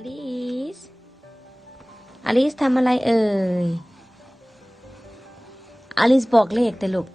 อลิสอลิสทำอะไรเอ่ยอลิสบอกเลขแต่ลูก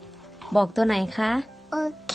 บอกตัวไหนคะ โอเค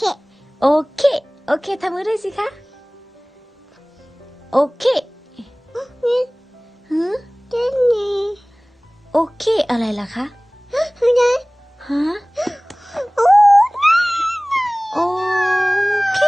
โอเค โอเคทำมือด้วยสิคะ โอเคนี่ฮะเจ้านี่โอเคอะไรล่ะคะไม่ได้ฮะโอ้โอเค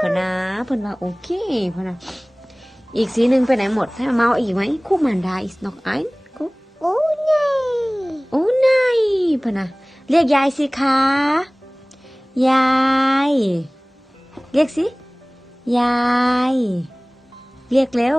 พะนะเพนว่าโอเคพะนะ อีกสีหนึ่งไปไหนหมด ให้มาเมาอีกไหมคู่มันดา is noch ein คู่โอ้นี่โอ้นายพะนะเรียกยายสิคะ ยาย เรียกสิ ยาย เรียกเร็ว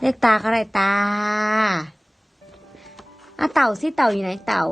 เรียกตาก็ได้ตาอะเต่าสิเต่าอยู่ไหนเต่า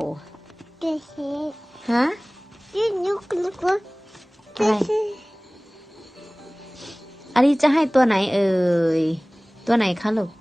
เจ้าสิฮะเจ้านุกนุก อะไรอันนี้จะให้ตัวไหนเอ่ย ตัวไหนคะลูก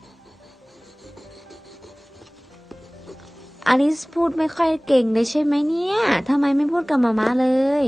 อลิสพูดไม่ค่อยเก่งเลยใช่ไหมเนี่ยทำไมไม่พูดกับมาม่าเลย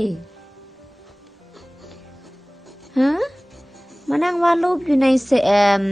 ฮะมานั่งวาดรูปอยู่ในเซเอม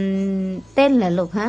เต้นเหรอลูกฮะ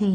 หี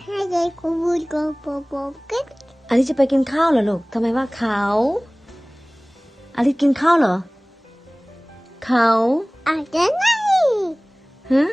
ให้ได้กูบูดกูโปโปกัน อลิสจะไปกินข้าวเหรอลูกทำไมว่าเขาอลิสกินข้าวเหรอ เขาอาจจะนั่งฮะ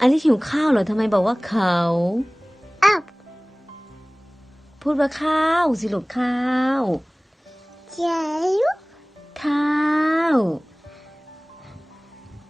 อลิสหิวข้าวเหรอทำไมบอกว่าเขาอ้าวพูดว่าข้าวสิลูกข้าวเจ้าลูกข้าว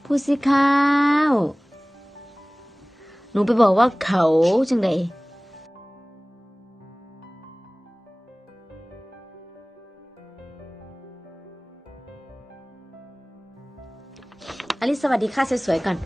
พูดสิข้าว หนูไปบอกว่าเขาจังได ลิสสวัสดีค่ะสวยๆก่อน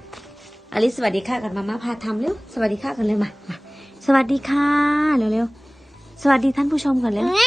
อลิสสวัสดีค่ะกันมาม่าพาทำเร็วสวัสดีค่ะกันเลยมามาสวัสดีค่ะเร็วๆสวัสดีท่านผู้ชมก่อนเร็วไง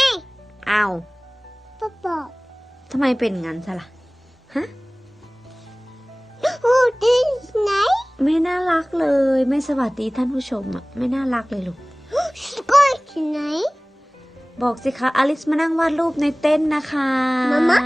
อ้าวป๊าป๊าทำไมเป็นงั้นซะล่ะฮะโอ้ดิไหนไม่น่ารักเลย ไม่สวัสดีท่านผู้ชมอะไม่น่ารักเลยลูกสกอยที่ไหนบอกสิคะอลิสมานั่งวาดรูปในเต้นท์นะคะมาม่า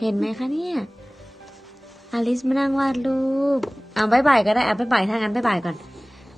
เห็นไหมคะเนี่ย อลิสมานั่งวาดรูปเอาบายบายก็ได้เอาบายบายถ้างั้นบายบายก่อน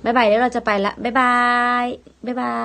บายบายเดี๋ยวเราจะไปละบายบายบายบา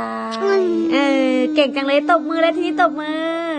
ยเออเก่งจังเลยตบมือเลยทีนี้ตบมือ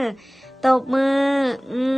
ตบมืออืม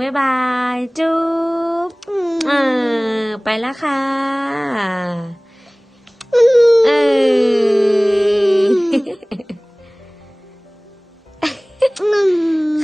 บายบายจุ๊บเออไปล้วค่ะเออ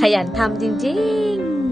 ขยันทำจริง ๆ